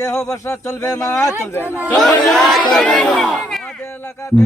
দেহ বসা চলবে না চলবে। না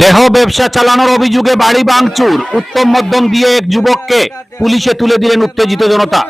দেহ ব্যবসা চালানোর অভিযোগে বাড়ি ভাঙচুর। উত্তম মধ্যম দিয়ে এক যুবককে পুলিশে তুলে দিলেন উত্তেজিত জনতা।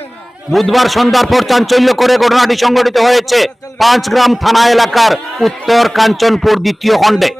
বুধবার সন্ধ্যার পর চাঞ্চল্য করে ঘটনাটি সংঘটিত হয়েছে পাঁচ গ্রাম থানা এলাকার উত্তর কাঞ্চনপুর দ্বিতীয় খণ্ডে।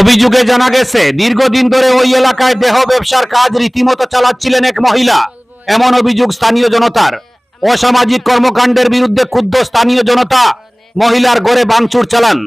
অভিযোগে জানা গেছে, দীর্ঘদিন ধরে ওই এলাকায় দেহ ব্যবসার কাজ রীতিমতো চালাচ্ছিলেন এক মহিলা। এমন অভিযোগ স্থানীয় জনতার। অসামাজিক কর্মকাণ্ডের বিরুদ্ধে ক্ষুব্ধ স্থানীয় জনতা। মহিলার গড়ে বাংচুর চালান।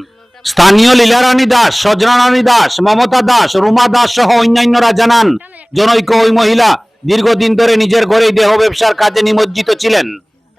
স্থানীয় লীলারানী দাস সজনা রানী দাস, মমতা দাস, রুমা দাস সহ অন্যান্যরা জানান, জনৈক ওই মহিলা দীর্ঘদিন ধরে নিজের ঘরেই দেহ ব্যবসার কাজে নিমজ্জিত ছিলেন।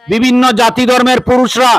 বিভিন্ন জাতি ধর্মের পুরুষরা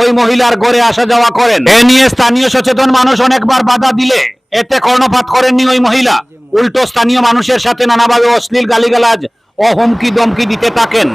ওই মহিলার ঘরে আসা যাওয়া করেন। এ নিয়ে স্থানীয় সচেতন মানুষ অনেকবার বাধা দিলে এতে কর্ণপাত করেননি ওই মহিলা। উল্টো স্থানীয় মানুষের সাথে নানাভাবে অশ্লীল গালিগালাজ ও হুমকি দমকি দিতে থাকেন।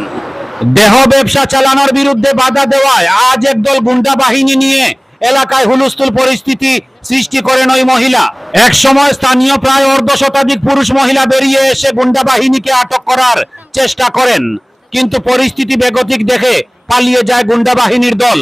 দেহ ব্যবসা চালানোর বিরুদ্ধে বাধা দেওয়ায় আজ একদল গুন্ডা বাহিনী নিয়ে এলাকায় হুলস্থুল পরিস্থিতি সৃষ্টি করেন ওই মহিলা। এক সময় স্থানীয় প্রায় অর্ধ শতাধিক পুরুষ মহিলা বেরিয়ে এসে গুন্ডা বাহিনীকে আটক করার চেষ্টা করেন। কিন্তু পরিস্থিতি বেগতিক দেখে পালিয়ে যায় গুন্ডা বাহিনীর দল।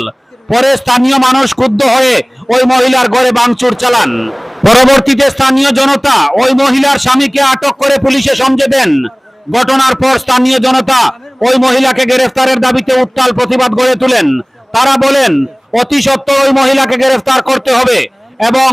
পরে স্থানীয় মানুষ ক্ষুব্ধ হয়ে ওই মহিলার ঘরে বাংচুর চালান। পরবর্তীতে স্থানীয় জনতা ওই মহিলার স্বামীকে আটক করে পুলিশে সমঝে দেন। ঘটনার পর স্থানীয় জনতা ওই মহিলাকে গ্রেফতারের দাবিতে উত্তাল প্রতিবাদ গড়ে তোলেন। তারা বলেন, অতি সত্বর ওই মহিলাকে গ্রেফতার করতে হবে এবং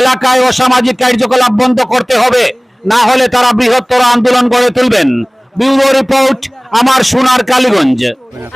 এলাকায় অসামাজিক কার্যকলাপ বন্ধ করতে হবে। না হলে তারা বৃহত্তর আন্দোলন গড়ে তুলবেন। ব্যুরো রিপোর্ট, আমার সোনার কালীগঞ্জ।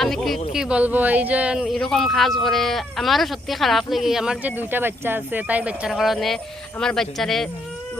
আমি কি কি বলব, এই যে এরকম কাজ করে, আমারও সত্যি খারাপ লাগে। আমার যে দুইটা বাচ্চা আছে, তাই বাচ্চার কারণে আমার বাচ্চারে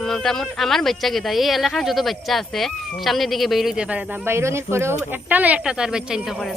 মোটামুটি আমার বাচ্চা গেতা এই এলাকার যত বাচ্চা আছে সামনের দিকে বের হইতে পারে না। বাইরনির পরেও একটা না একটা তার বাচ্চা নিতে পারে।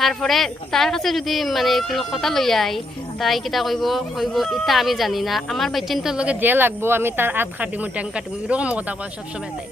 তারপরে তার কাছে যদি মানে কোনো কথা লইয়া আই তাই কিতা কইব কইব ইটা আমি জানি না। আমার বাচ্চা নিতে লগে যে লাগবো আমি তার হাত কাটিমো ট্যাং কাটিমো। এরকম কথা কয় সবসময় তাই।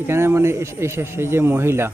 এখানে মানে সেই যে মহিলা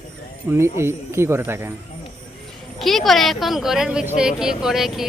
উনি এই কি করে থাকেন? কি করে এখন? ঘরের ভিতরে কি করে কি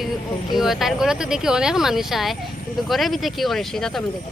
কি হয়? তার ঘরে তো দেখি অনেক মানুষ আয় কিন্তু ঘরের ভিতরে কি করে সেটা তো আমি দেখি।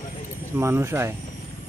মানুষ আয়।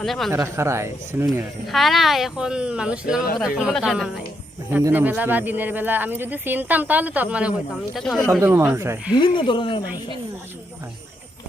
অনেক মানুষ তারা খারায় চিনুনি আছে খারা এখন মানুষ নামের কথা ক্ষমতা আমার নাই। হিন্দু না রাত্রে বেলা বা দিনের বেলা আমি যদি চিনতাম তাহলে তো আপনারা কইতাম। এটা তো সব ধরনের মানুষ আয়। বিভিন্ন ধরনের মানুষ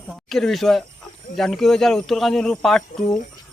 আজকের বিষয় জানকী বাজার উত্তরকাঞ্চন পার্ট টু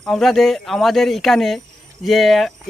আমরা আমাদের এখানে যে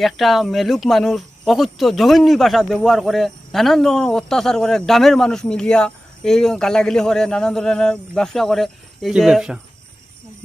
একটা মেলুক মানুষ অকথ্য জঘন্য ভাষা ব্যবহার করে নানান ধরনের অত্যাচার করে গ্রামের মানুষ মিলিয়া এই গালাগালি করে নানান ধরনের ব্যবসা করে এই যে ব্যবসা?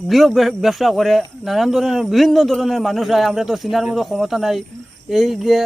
গৃহ ব্যবসা করে, নানান ধরনের, বিভিন্ন ধরনের মানুষ হয় আমরা তো চিনার মতো ক্ষমতা নাই। এই যে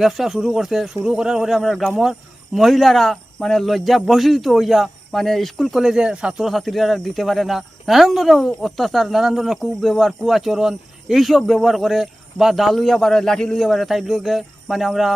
ব্যবসা শুরু করছে, শুরু করার পরে আমরা গ্রামের মহিলারা মানে লজ্জা বসিত হইয়া মানে স্কুল, কলেজে ছাত্রছাত্রীরা দিতে পারে না। নানান ধরনের অত্যাচার, নানান ধরনের কু ব্যবহার কু আচরণ এইসব ব্যবহার করে বা দা লইয়া পারে, লাঠি লইয়া পারে, তাই লোকে মানে আমরা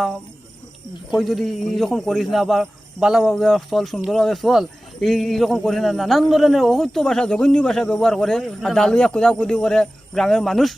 কই যদি এইরকম করিস না বা ভালোভাবে চল, সুন্দরভাবে চল। এইরকম করিস না নানান ধরনের অসত্য ভাষা জঘন্য ভাষা ব্যবহার করে আর দালুইয়া কুদাকুদি করে গ্রামের মানুষ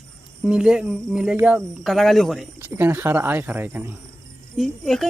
মিলে মিলে গিয়া গালাগালি করে। এখানে খারা আয় খারা এখানে।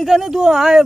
এখানে তো আয়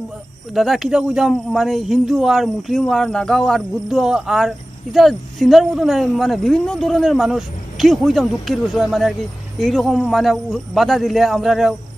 দাদা কিতা কইতাম মানে হিন্দু আর মুসলিম আর নাগাও আর বুদ্ধ আর এটা চিনার মতো নাই মানে বিভিন্ন ধরনের মানুষ কি হইতাম দুঃখের বিষয় মানে আর কি এইরকম মানে বাধা দিলে আমরা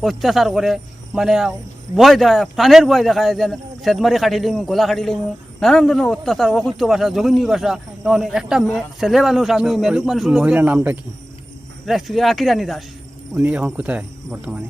অত্যাচার করে। মানে ভয় দেখায় প্রাণের ভয় দেখায় যেন সেদমারি খাটি লিমু গোলা খাটি লিমু নানান ধরনের অত্যাচার অকুত্য ভাষা জঘন্য ভাষা। যেমন একটা ছেলে মানুষ আমি মেলুক মানুষ মহিলার নামটা কি? রাকিরানী দাস। উনি এখন কোথায় বর্তমানে?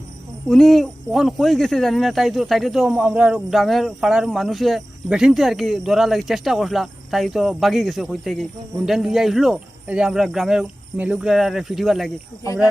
উনি ওখান কই গেছে জানি না তাই তো তাইতে তো আমরা গ্রামের পাড়ার মানুষে বেঠিনতে আর কি ধরা লাগি চেষ্টা করলা তাই তো বাগি গেছে কই থেকে। গুন্ডান লুইয়া আসলো এই যে আমরা গ্রামের মেলুকরা ফিটিবার লাগে। আমরা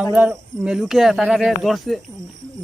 আমরা মেলুকে তারারে ধরতে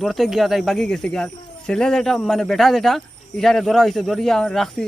ধরতে গিয়া তাই বাগি গেছে গিয়া। ছেলে যেটা মানে বেটা যেটা ইটারে ধরা হয়েছে ধরিয়া রাখছি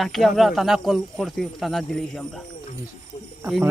রাখি আমরা থানা কল করছি থানা দিলেছি আমরা।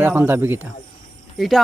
এখন দাবি কিটা? এটা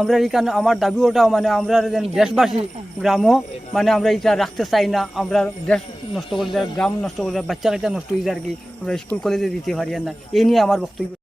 আমরা এখানে আমার দাবি ওটাও মানে আমরা দেশবাসী, গ্রামও মানে আমরা এটা রাখতে চাই না। আমরা দেশ নষ্ট করে গ্রাম নষ্ট করে বাচ্চা কাচ্চা নষ্ট হয়ে যায় আর কি আমরা স্কুল কলেজে দিতে পারি না। এই নিয়ে আমার বক্তব্য।